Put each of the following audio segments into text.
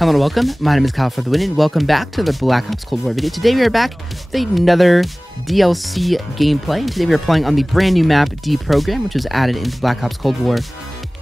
Hello and welcome. My name is Kyle for the win, and welcome back to the Black Ops Cold War video. Today we are back with another DLC gameplay, and today we are playing on the brand new map Deprogram, which was added into Black Ops Cold War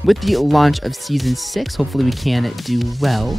with the launch of Season 6. Hopefully we can do well.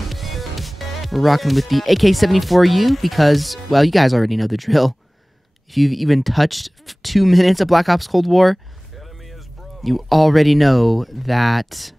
We're rocking with the AK-74U because, well, you guys already know the drill. If you've even touched two minutes of Black Ops Cold War, you already know that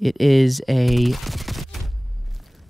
it is a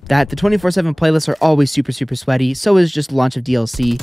that the 24/7 playlists are always super super sweaty. So is just launch of DLC.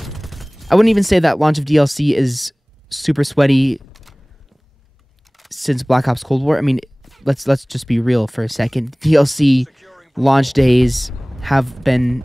I wouldn't even say that launch of DLC is super sweaty since Black Ops Cold War. I mean, let's let's just be real for a second. DLC launch days have been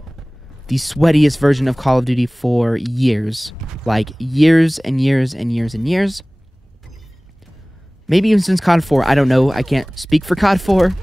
the sweatiest version of Call of Duty for years. Like years and years and years and years. Maybe even since COD 4, I don't know. I can't speak for COD 4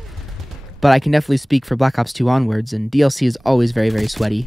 but I can definitely speak for Black Ops 2 onwards, and DLC is always very, very sweaty.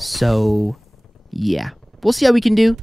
So, yeah. We'll see how we can do.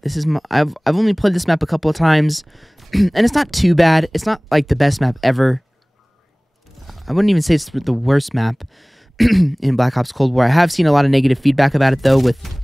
This is my, I've, I've only played this map a couple of times, and it's not too bad. It's not, like, the best map ever. I wouldn't even say it's the worst map in Black Ops Cold War. I have seen a lot of negative feedback about it, though, with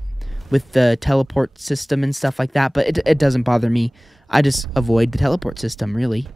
with the teleport system and stuff like that, but it, it doesn't bother me. I just avoid the teleport system, really.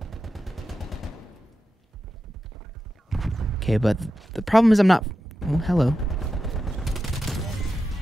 Okay, but the problem is I'm not... Oh, hello.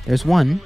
There's one.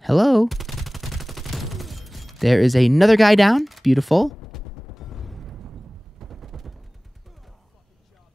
Hello. There is another guy down. Beautiful.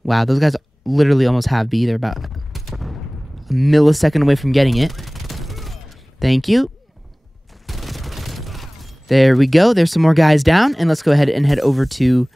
Wow, those guys literally almost have B. They're about a millisecond away from getting it. Thank you. There we go. There's some more guys down. And let's go ahead and head over to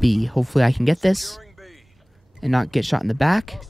B. Hopefully I can get this and not get shot in the back.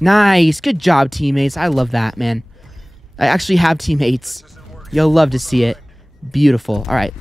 Nice. Good job, teammates. I love that, man. I actually have teammates. You'll love to see it. Beautiful. All right.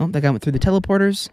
Oh, that guy went through the teleporters.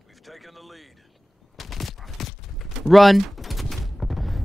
Run.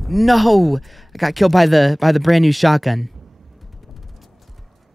No. I got killed by the by the brand new shotgun.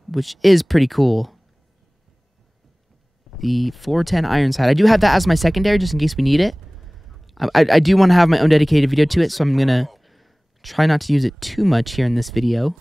Which is pretty cool. The 410 Ironside. I do have that as my secondary just in case we need it. I, I, I do want to have my own dedicated video to it, so I'm going to try not to use it too much here in this video.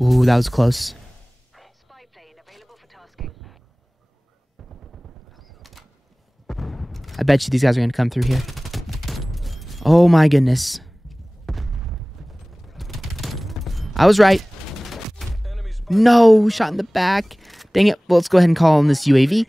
Ooh, that was close. I bet you these guys are going to come through here. Oh my goodness. I was right. No, shot in the back. Dang it. Well, let's go ahead and call on this UAV.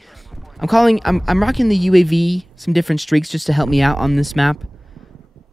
I'm calling, I'm, I'm rocking the UAV, some different streaks just to help me out on this map.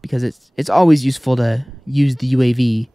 Because it's, it's always useful to use the UAV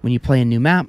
when you play a new map.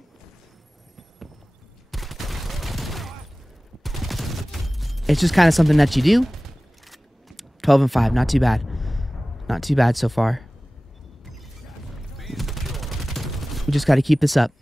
It's just kind of something that you do. 12 and 5. Not too bad. Not too bad so far. We just got to keep this up.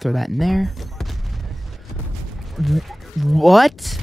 Throw that in there. What?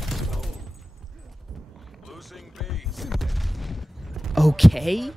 Okay.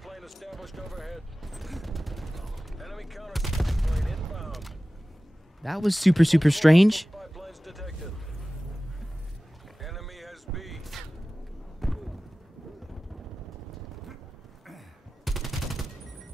That was super, super strange.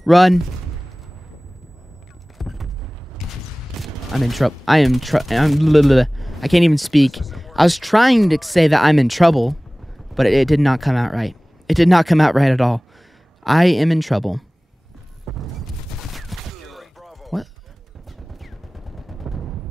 Run. I'm in trouble. I am trouble. I'm blah, blah, blah. I can't even speak. I was trying to say that I'm in trouble, but it, it did not come out right. It did not come out right at all. I am in trouble. What?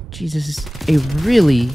Jesus, is a really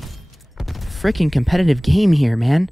freaking competitive game here, man.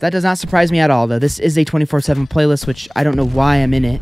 That does not surprise me at all, though. This is a 24-7 playlist, which I don't know why I'm in it.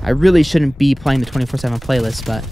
I really shouldn't be playing the 24-7 playlist, but...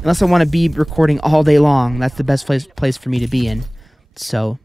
Unless I want to be recording all day long, that's the best place, place for me to be in. So...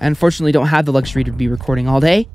I unfortunately don't have the luxury to be recording all day.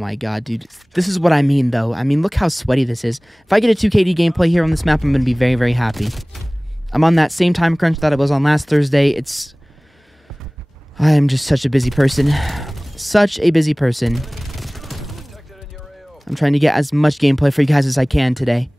my god, dude. This is what I mean, though. I mean, look how sweaty this is. If I get a 2KD gameplay here on this map, I'm going to be very, very happy. I'm on that same time crunch that I was on last Thursday. It's... I am just such a busy person. Such a busy person. I'm trying to get as much gameplay for you guys as I can today.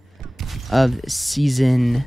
Of season...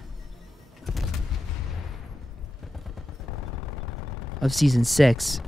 Of season 6.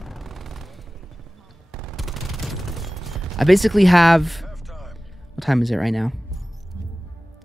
I basically have... What time is it right now?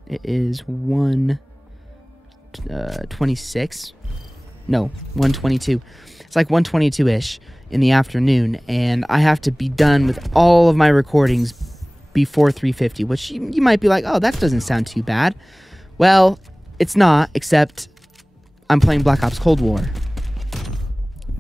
It is 1... Uh, 26? No, 122. It's like 122-ish in the afternoon, and I have to be done with all of my recordings before 350, which you, you might be like, oh, that doesn't sound too bad. Well, it's not, except I'm playing Black Ops Cold War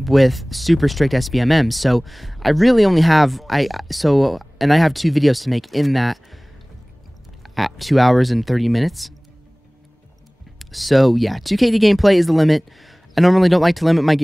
with super strict SBMM. So I really only have I so and I have two videos to make in that at 2 hours and 30 minutes. So yeah, 2KD gameplay is the limit. I normally don't like to limit my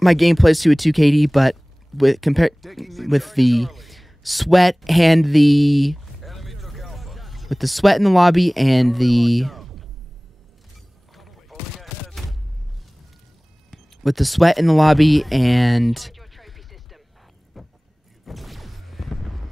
my gameplays to a 2KD, but with compare with the sweat and the with the sweat in the lobby and the with the sweat in the lobby and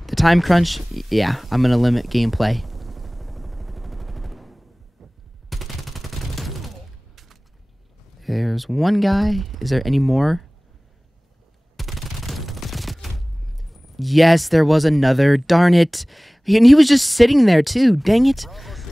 the time crunch, yeah, I'm going to limit gameplay. There's one guy. Is there any more? Yes, there was another. Darn it. And he was just sitting there too. Dang it.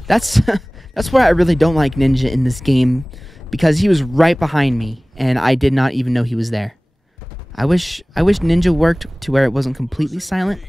That's that's where I really don't like Ninja in this game because he was right behind me and I did not even know he was there. I wish I wish Ninja worked to where it wasn't completely silent.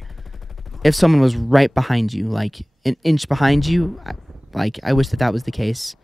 If someone was right behind you, like an inch behind you, I, like I wish that that was the case.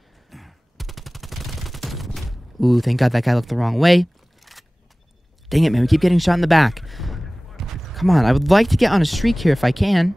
Ooh, thank God that guy looked the wrong way. Dang it, man, we keep getting shot in the back. Come on, I would like to get on a streak here if I can.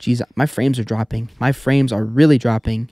Jeez, my frames are dropping. My frames are really dropping.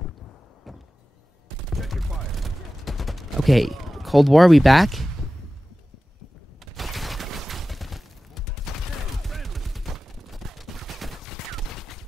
Okay, Cold War, are we back?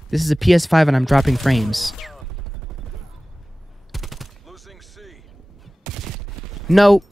This is a PS5 and I'm dropping frames. No.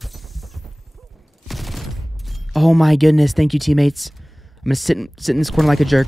Oh my goodness, thank you teammates. I'm gonna sit in, sit in this corner like a jerk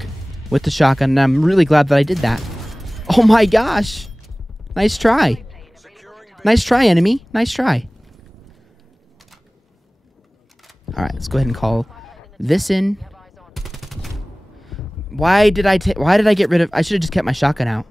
with the shotgun and I'm really glad that I did that. Oh my gosh. Nice try. Nice try, enemy. Nice try. Alright, let's go ahead and call this in. Why did I take? why did I get rid of I should have just kept my shotgun out.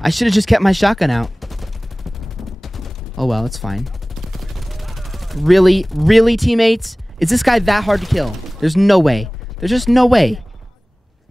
I should have just kept my shotgun out. Oh well, it's fine. Really? Really, teammates? Is this guy that hard to kill? There's no way. There's just no way.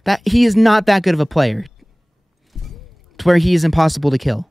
That he is not that good of a player. To where he is impossible to kill.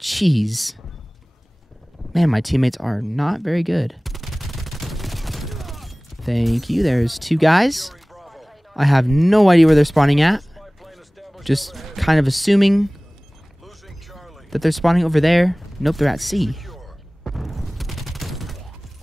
Jeez. Man, my teammates are not very good. Thank you. There's two guys. I have no idea where they're spawning at. Just kind of assuming that they're spawning over there. Nope, they're at C.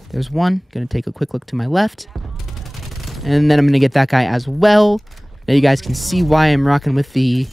There's one. Gonna take a quick look to my left. And then I'm gonna get that guy as well. Now you guys can see why I'm rocking with the...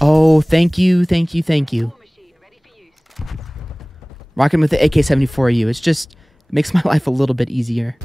Oh, thank you, thank you, thank you. Rocking with the AK-74U. It's just Makes my life a little bit easier.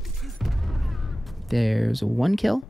There's one kill.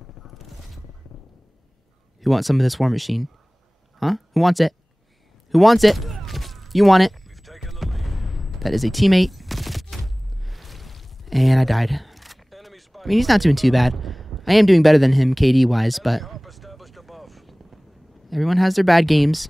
Who wants some of this war machine? Huh? Who wants it? Who wants it? You want it. That is a teammate. And I died. I mean, he's not doing too bad. I am doing better than him KD-wise, but... Everyone has their bad games.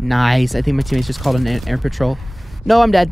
Nice. I think my teammates just called an air patrol. No, I'm dead.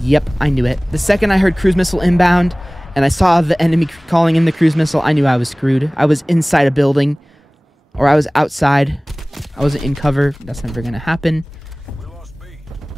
Yep, I knew it. The second I heard cruise missile inbound and I saw the enemy calling in the cruise missile, I knew I was screwed. I was inside a building or I was outside. I wasn't in cover. That's never going to happen.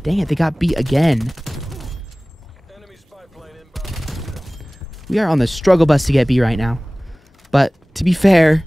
Dang it, they got beat again. We are on the struggle bus to get B right now. But to be fair,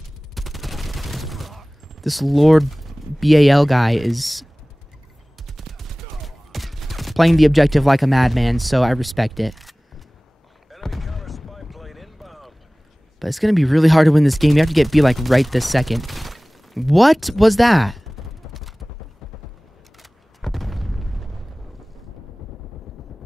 this Lord BAL guy is playing the objective like a madman, so I respect it. But it's going to be really hard to win this game. You have to get B like right this second. What was that?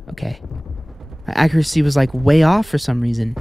Okay. My accuracy was like way off for some reason.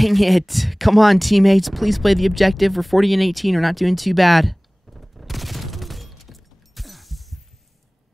Dang it. Come on, teammates. Please play the objective. We're 40 and 18. We're not doing too bad. I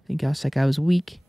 think gosh, that guy was weak.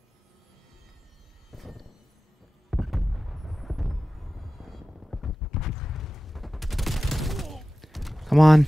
Come on.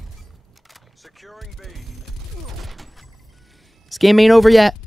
This game ain't over yet.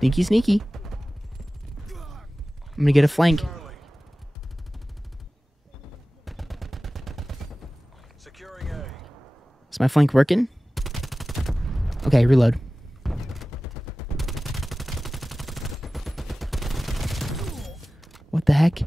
Sneaky, sneaky. I'm gonna get a flank. Is my flank working? Okay, reload. What the heck?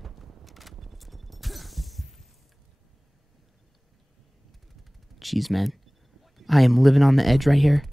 Jeez, man. I am living on the edge right here.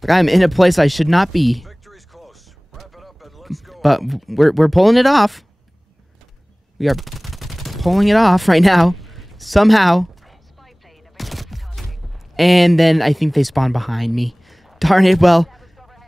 Like I'm in a place I should not be. But we're we're pulling it off. We are pulling it off right now. Somehow. And then I think they spawn behind me. Darn it, well,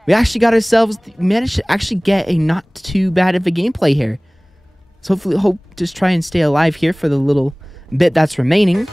we actually got ourselves managed to actually get a not too bad of a gameplay here. So hopefully hope just try and stay alive here for the little bit that's remaining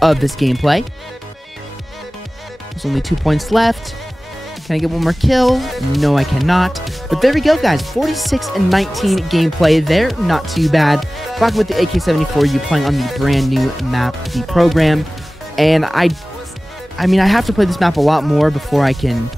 of this gameplay. There's only two points left. Can I get one more kill? No, I cannot. But there we go, guys. 46 and 19 gameplay there. Not too bad. Rocking with the AK-74U playing on the brand new map, Deprogram. And I, I mean, I have to play this map a lot more before I can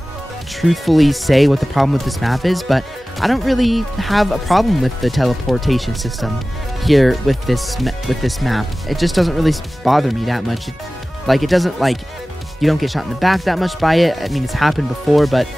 truthfully say what the problem with this map is. But I don't really have a problem with the teleportation system here with this with this map. It just doesn't really bother me that much. It, like, it doesn't, like, you don't get shot in the back that much by it. I mean, it's happened before, but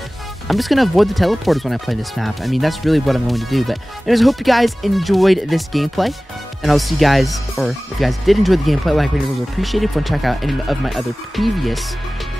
I'm just going to avoid the teleporters when I play this map. I mean, that's really what I'm going to do. But anyways, I hope you guys enjoyed this gameplay. And I'll see you guys, or if you guys did enjoy the gameplay, like rating was appreciated. If you want to check out any of my other previous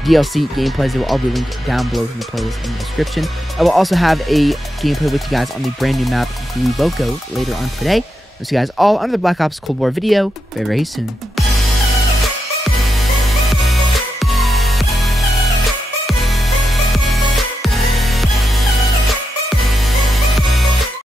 DLC gameplays, they will all be linked down below in the playlist in the description. I will also have a gameplay with you guys on the brand new map Blue Loco later on today. I'll see you guys all under the Black Ops Cold War video very, very soon.